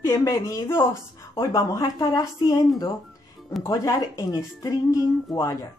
Bienvenidos. Hoy vamos a estar haciendo un collar en stringing wire,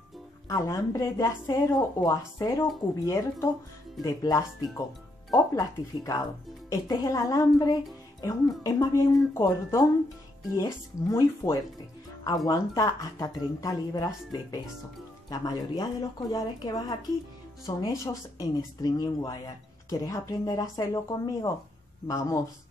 alambre de acero o acero cubierto de plástico o plastificado. Este es el alambre, es, es más bien un cordón y es muy fuerte. Aguanta hasta 30 libras de peso. La mayoría de los collares que vas aquí son hechos en stringing wire. ¿Quieres aprender a hacerlo conmigo? Vamos.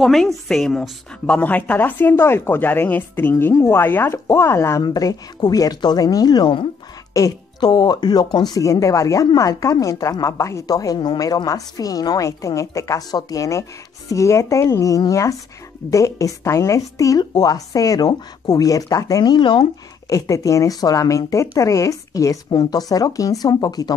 Comencemos. Vamos a estar haciendo el collar en stringing wire o alambre cubierto de nylon. Esto lo consiguen de varias marcas, mientras más bajito es el número más fino. Este en este caso tiene siete líneas de stainless steel o acero cubiertas de nylon este tiene solamente 3 y es .015, un poquito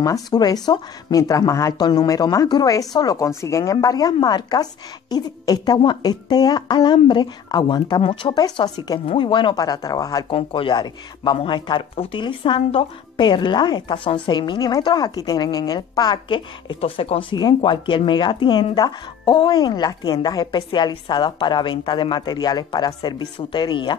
más grueso. Mientras más alto el número más grueso, lo consiguen en varias marcas. Y este, este alambre aguanta mucho peso, así que es muy bueno para trabajar con collares. Vamos a estar utilizando perlas, estas son 6 milímetros, aquí tienen en el paque, esto se consigue en cualquier mega tienda o en las tiendas especializadas para venta de materiales para hacer bisutería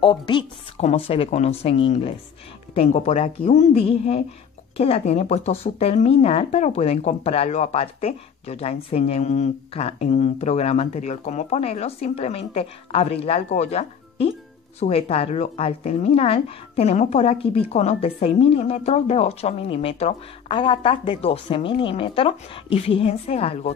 o bits como se le conoce en inglés. Tengo por aquí un dije que ya tiene puesto su terminal, pero pueden comprarlo aparte. Yo ya enseñé en un, en un programa anterior cómo ponerlo. Simplemente abrir la argolla y sujetarlo al terminal. Tenemos por aquí biconos de 6 milímetros, de 8 milímetros, agatas de 12 milímetros. Y fíjense algo,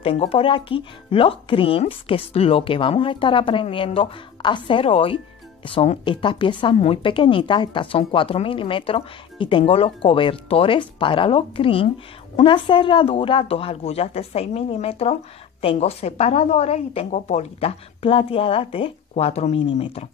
tengo por aquí los creams, que es lo que vamos a estar aprendiendo a hacer hoy. Son estas piezas muy pequeñitas, estas son 4 milímetros y tengo los cobertores para los creams, una cerradura, dos argullas de 6 milímetros, tengo separadores y tengo bolitas plateadas de 4 milímetros.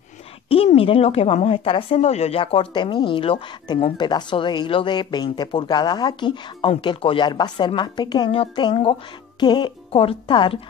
Y miren lo que vamos a estar haciendo. Yo ya corté mi hilo. Tengo un pedazo de hilo de 20 pulgadas aquí. Aunque el collar va a ser más pequeño, tengo que cortar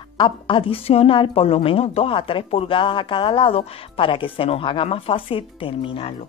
adicional por lo menos 2 a 3 pulgadas a cada lado para que se nos haga más fácil terminarlo.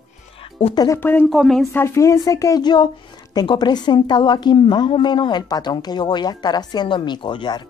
Ustedes pueden comenzar. Fíjense que yo tengo presentado aquí más o menos el patrón que yo voy a estar haciendo en mi collar.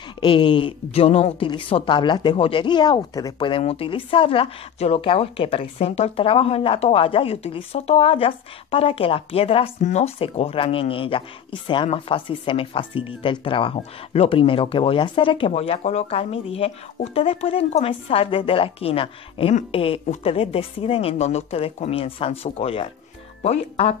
Eh, yo no utilizo tablas de joyería, ustedes pueden utilizarlas. Yo lo que hago es que presento el trabajo en la toalla y utilizo toallas para que las piedras no se corran en ella y sea más fácil, se me facilite el trabajo. Lo primero que voy a hacer es que voy a colocar mi dije. Ustedes pueden comenzar desde la esquina. Eh, ustedes deciden en dónde ustedes comienzan su collar. Voy a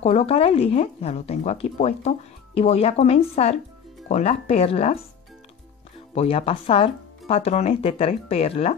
colocar el dije, ya lo tengo aquí puesto, y voy a comenzar con las perlas voy a pasar patrones de tres perlas.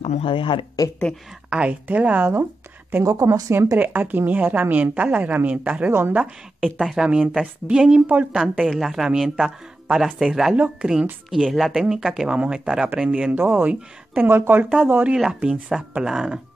Vamos a dejar este a este lado. Tengo como siempre aquí mis herramientas, la herramienta redonda. Esta herramienta es bien importante, es la herramienta para cerrar los crimps y es la técnica que vamos a estar aprendiendo hoy. Tengo el cortador y las pinzas planas.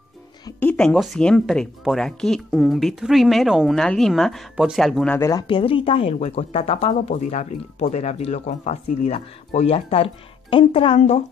Y tengo siempre por aquí un bit trimmer o una lima por si alguna de las piedritas, el hueco está tapado, poder, poder abrirlo con facilidad. Voy a estar entrando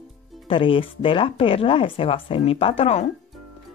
tres de las perlas, ese va a ser mi patrón,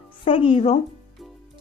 seguido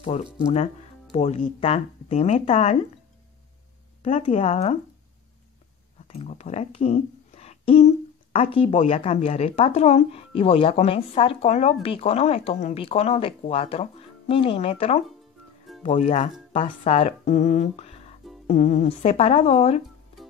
por una bolita de metal plateada, lo tengo por aquí, y Aquí voy a cambiar el patrón y voy a comenzar con los bíconos. Esto es un bícono de 4 milímetros. Voy a pasar un, separador.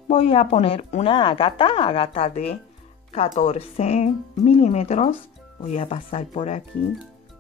Voy a poner una agata, agata de 14 milímetros. Voy a pasar por aquí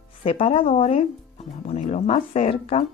separadores. Vamos a ponerlos más cerca.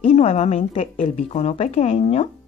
Y nuevamente el bícono pequeño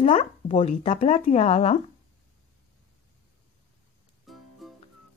la bolita plateada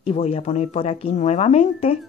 y voy a poner por aquí nuevamente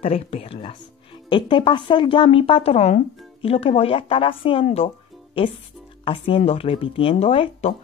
tres perlas. Este va a ser ya mi patrón y lo que voy a estar haciendo es haciendo, repitiendo esto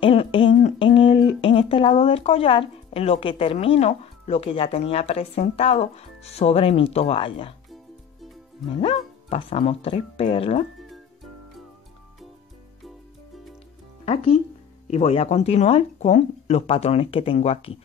en, el, en este lado del collar, en lo que termino lo que ya tenía presentado sobre mi toalla. ¿Verdad? Pasamos tres perlas aquí y voy a continuar con los patrones que tengo aquí.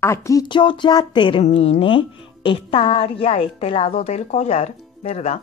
Aquí yo ya terminé esta área, este lado del collar, ¿verdad?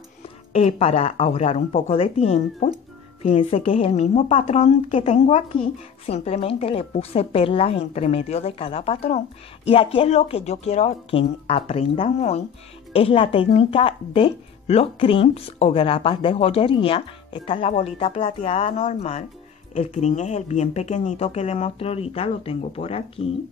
Eh, para ahorrar un poco de tiempo. Fíjense que es el mismo patrón que tengo aquí, simplemente le puse perlas entre medio de cada patrón. Y aquí es lo que yo quiero que aprendan hoy, es la técnica de los crimps o grapas de joyería. Esta es la bolita plateada normal. El crimp es el bien pequeñito que le mostré ahorita, lo tengo por aquí.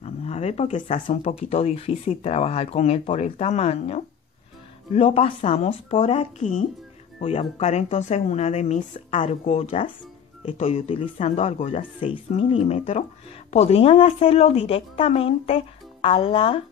Vamos a ver porque se hace un poquito difícil trabajar con él por el tamaño. Lo pasamos por aquí. Voy a buscar entonces una de mis argollas. Estoy utilizando argollas 6 milímetros. Podrían hacerlo directamente a la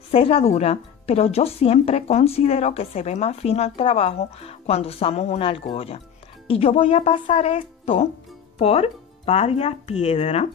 cerradura, pero yo siempre considero que se ve más fino el trabajo cuando usamos una argolla. Y yo voy a pasar esto por varias piedras.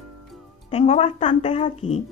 Tengo bastantes aquí.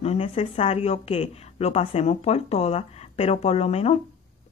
No es necesario que lo pasemos por todas, pero por lo menos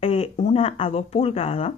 eh, una a dos pulgadas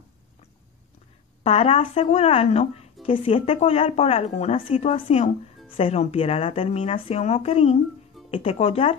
para asegurarnos que si este collar por alguna situación se rompiera la terminación o crin, este collar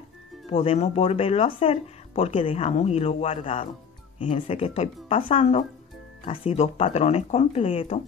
podemos volverlo a hacer porque dejamos hilo guardado. Fíjense que estoy pasando casi dos patrones completos.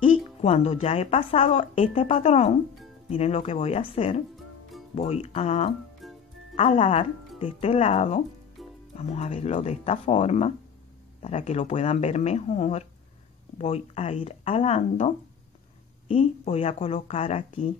Y cuando ya he pasado este patrón, miren lo que voy a hacer voy a alar de este lado. Vamos a verlo de esta forma para que lo puedan ver mejor. Voy a ir alando y voy a colocar aquí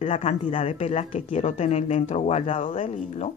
la cantidad de perlas que quiero tener dentro guardado del hilo.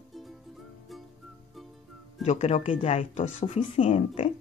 Yo creo que ya esto es suficiente.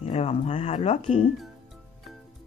le vamos a dejarlo aquí.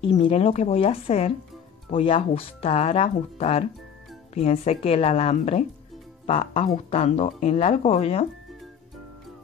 Y miren lo que voy a hacer voy a ajustar, ajustar. Fíjense que el alambre va ajustando en la argolla.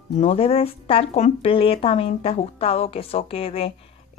No debe estar completamente ajustado, que eso quede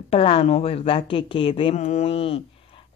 plano, ¿verdad? Que quede muy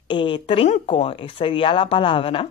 eh, trinco, sería la palabra.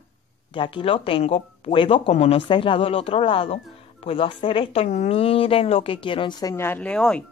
Ya aquí lo tengo. Puedo, como no he cerrado el otro lado, puedo hacer esto y miren lo que quiero enseñarle hoy.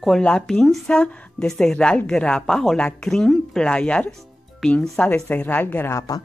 Con la pinza de cerrar grapas o la cream pliers, pinza de cerrar grapa.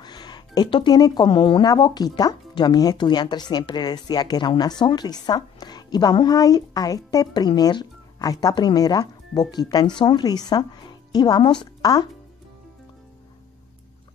Esto tiene como una boquita. Yo a mis estudiantes siempre decía que era una sonrisa. Y vamos a ir a este primer, a esta primera boquita en sonrisa y vamos a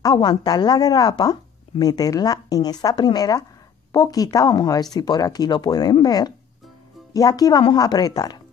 aguantar la grapa, meterla en esa primera boquita. Vamos a ver si por aquí lo pueden ver. Y aquí vamos a apretar.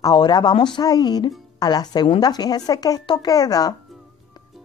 Ahora vamos a ir a la segunda, fíjense que esto queda,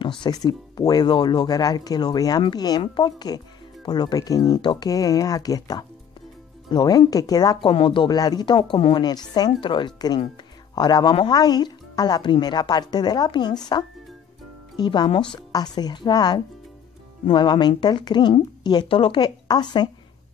no sé si puedo lograr que lo vean bien porque por lo pequeñito que es, aquí está. Lo ven que queda como dobladito, como en el centro del crin. Ahora vamos a ir a la primera parte de la pinza y vamos a cerrar nuevamente el crin y esto lo que hace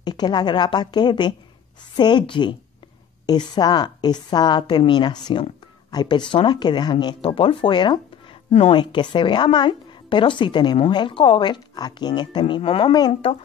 es que la grapa quede selle esa, esa terminación. Hay personas que dejan esto por fuera, no es que se vea mal, pero si tenemos el cover aquí en este mismo momento,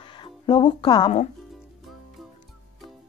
lo buscamos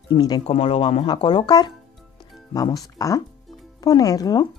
y miren cómo lo vamos a colocar. Vamos a ponerlo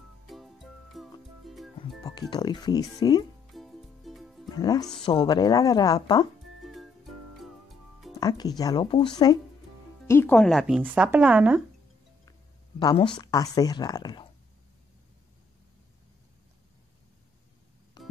poquito difícil sobre la grapa. Aquí ya lo puse y con la pinza plana vamos a cerrarlo.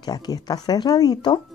ya aquí está cerradito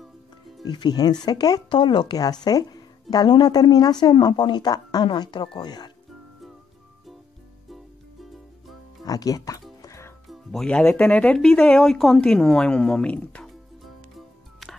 y fíjense que esto lo que hace darle una terminación más bonita a nuestro collar. Aquí está. Voy a detener el video y continúo en un momento.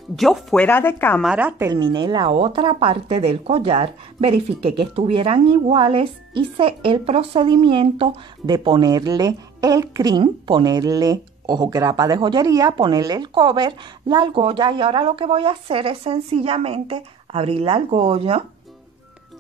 Yo fuera de cámara terminé la otra parte del collar, verifiqué que estuvieran iguales, hice el procedimiento de ponerle el cream, ponerle o grapa de joyería, ponerle el cover, la argolla y ahora lo que voy a hacer es sencillamente abrir la argolla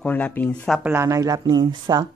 con la pinza plana y la pinza,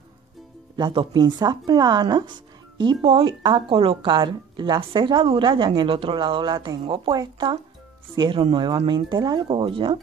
las dos pinzas planas y voy a colocar la cerradura, ya en el otro lado la tengo puesta, cierro nuevamente la argolla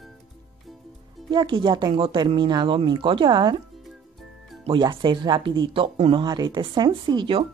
y aquí ya tengo terminado mi collar. voy a hacer rapidito unos aretes sencillos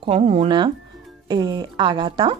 con una eh, ágata,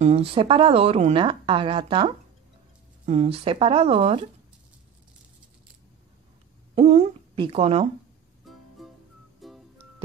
un separador, una ágata, un separador, un pícono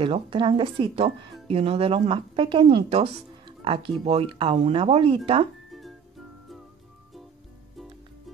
de los grandecitos y uno de los más pequeñitos. Aquí voy a una bolita,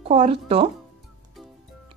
corto.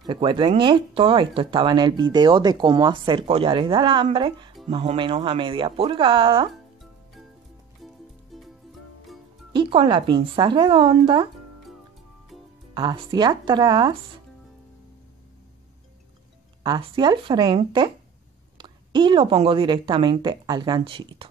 Recuerden esto, esto estaba en el video de cómo hacer collares de alambre, más o menos a media pulgada. Y con la pinza redonda, hacia atrás, hacia el frente y lo pongo directamente al ganchito.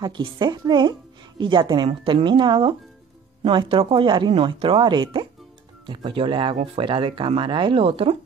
Aquí cerré y ya tenemos terminado nuestro collar y nuestro arete. Después yo le hago fuera de cámara el otro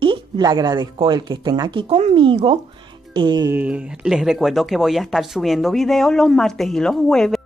y le agradezco el que estén aquí conmigo. Eh, les recuerdo que voy a estar subiendo videos los martes y los jueves.